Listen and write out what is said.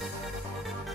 Música